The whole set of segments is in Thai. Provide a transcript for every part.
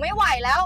ไม่ไหวแล้ว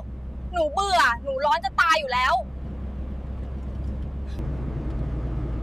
หนูเบื่อ หนูร้อนจะตายอยู่แล้ว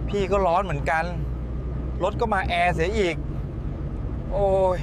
พี่ก็ร้อนเหมือนกัน รถก็มาแอร์เสียอีก โอ้ย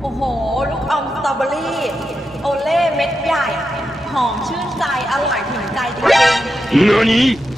โอ้โห ลูกอมสตรอเบอรี่ โอเล่เม็ดใหญ่ หอมชื่นใจ อร่อยถึงใจจริง何ๆห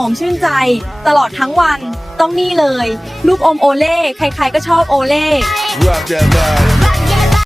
อมชื่นใจ ตลอดทั้งวันต้องนี่เลย ลูกอมโอเล่ ใครๆก็ชอบโอเล่ Rock that body